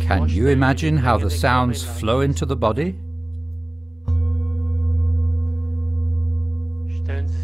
Can you imagine how the sounds flow into the body?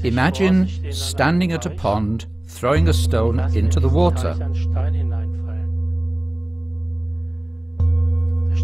Imagine standing at a pond, throwing a stone into the water.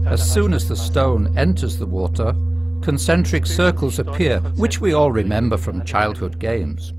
As soon as the stone enters the water, concentric circles appear, which we all remember from childhood games.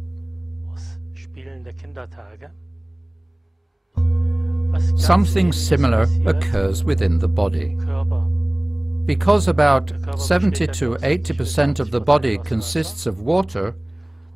Something similar occurs within the body. Because about 70 to 80% of the body consists of water,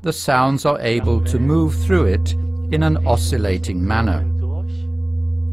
the sounds are able to move through it in an oscillating manner.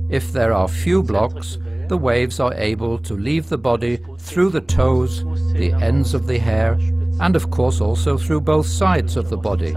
If there are few blocks, the waves are able to leave the body through the toes, the ends of the hair, and of course also through both sides of the body.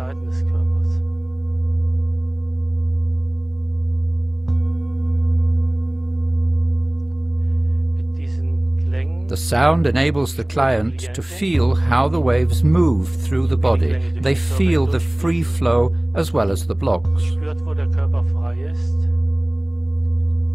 The sound enables the client to feel how the waves move through the body. They feel the free flow as well as the blocks.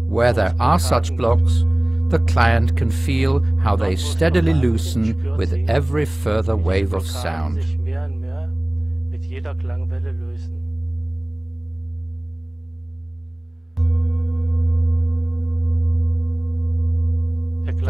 Where there are such blocks, the client can feel how they steadily loosen with every further wave of sound.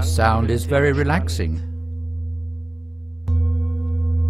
Sound is very relaxing.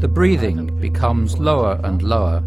The breathing becomes lower and lower.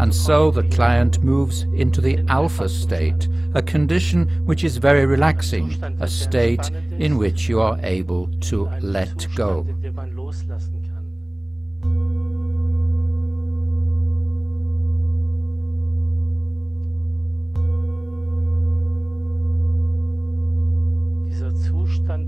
And so the client moves into the alpha state, a condition which is very relaxing, a state in which you are able to let go.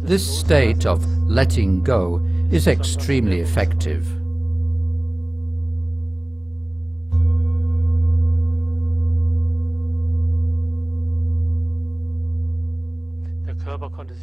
This state of letting go is extremely effective.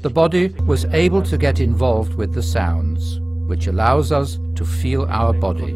The body was able to get involved with the sounds, which allows us to feel our body.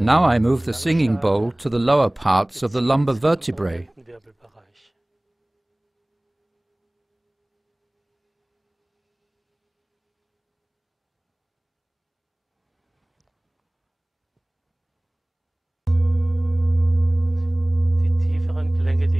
Now I move the singing bowl to the lower parts of the lumbar vertebrae.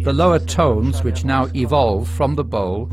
The lower tones, which now evolve from the bowl,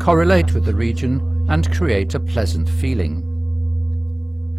correlate with the region and create a pleasant feeling.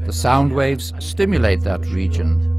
The sound waves stimulate that region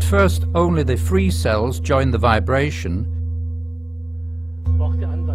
At first, only the free cells join the vibration,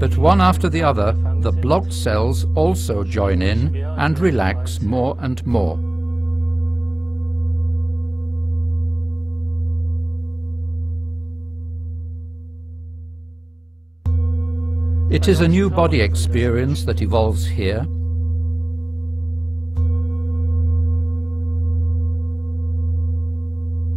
but one after the other, the blocked cells also join in and relax more and more. It is a new body experience that evolves here,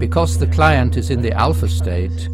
because the client is in the alpha state,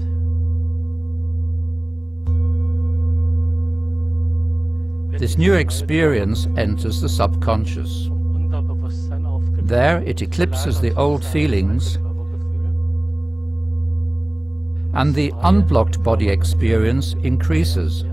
this new experience enters the subconscious. There it eclipses the old feelings and the unblocked body experience increases.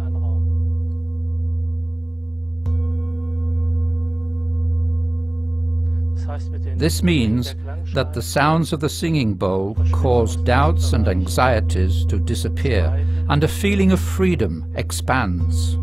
This means that the sounds of the singing bowl cause doubts and anxieties to disappear, and a feeling of freedom expands.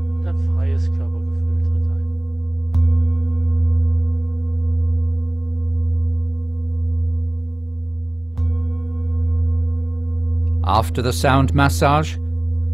After the sound massage,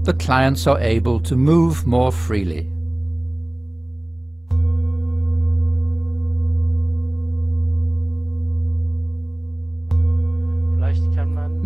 the clients are able to move more freely.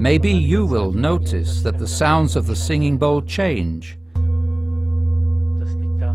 Maybe you will notice that the sounds of the singing bowl change.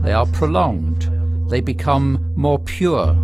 They are prolonged. They become more pure.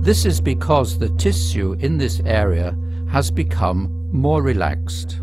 This is because the tissue in this area has become more relaxed.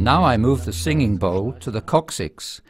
Now I move the singing bowl to the coccyx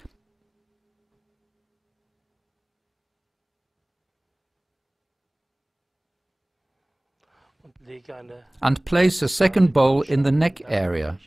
and place a second bowl in the neck area.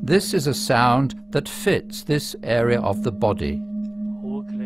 This is a sound that fits this area of the body.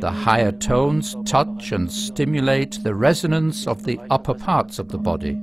The higher tones touch and stimulate the resonance of the upper parts of the body.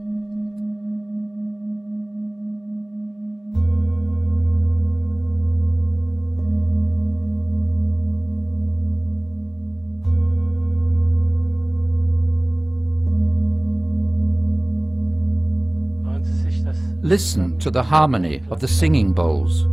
Listen to the harmony of the singing bowls.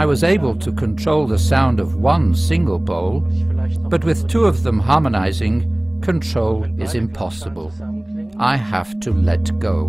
I was able to control the sound of one single bowl, but with two of them harmonizing, control is impossible. I have to let go.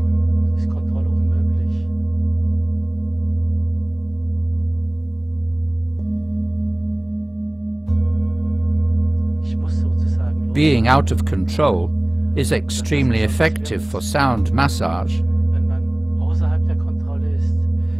Being out of control is extremely effective for sound massage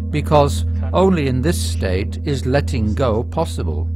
because only in this state is letting go possible.